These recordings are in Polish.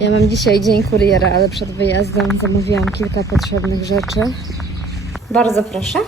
Ja mam dzisiaj dzień kuriera, ale przed wyjazdem zamówiłam kilka potrzebnych rzeczy. Bardzo proszę.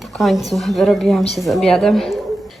W końcu wyrobiłam się z obiadem.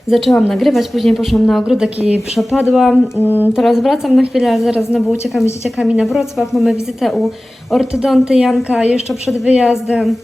Zaczęłam nagrywać, później poszłam na ogródek i przepadłam. Mm, Teraz wracam na chwilę, ale zaraz znowu uciekam z dzieciakami na Wrocław. Mamy wizytę u ortodonty Janka jeszcze przed wyjazdem.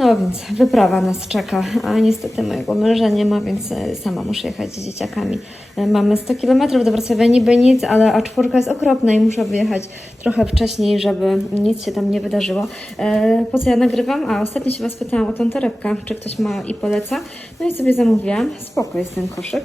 No więc wyprawa nas czeka, a niestety mojego męża nie ma, więc e, sama muszę jechać z dzieciakami. E, Mamy 100 km do Wrocławia, niby nic, ale A4 jest okropna i muszę wyjechać trochę wcześniej, żeby nic się tam nie wydarzyło. E, Po co ja nagrywam? A ostatnio się Was pytałam o tą torebkę, czy ktoś ma i poleca. No i sobie zamówiłam. Spoko jest ten koszyk.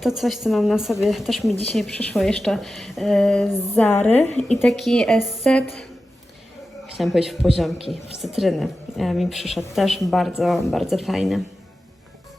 To coś, co mam na sobie, też mi dzisiaj przyszło jeszcze z Zary i taki set Chciałam powiedzieć w poziomki, w cytryny. E, Mi przyszedł też bardzo, bardzo fajny.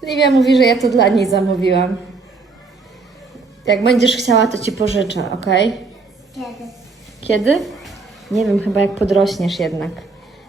Livia mówi, że ja to dla niej zamówiłam. Jak będziesz chciała, to ci pożyczę, ok? Kiedy? Kiedy? Nie wiem, chyba jak podrośniesz jednak.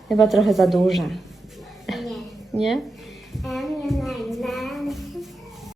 Chyba trochę za duże. Nie. Nie? A nie, nie, nie.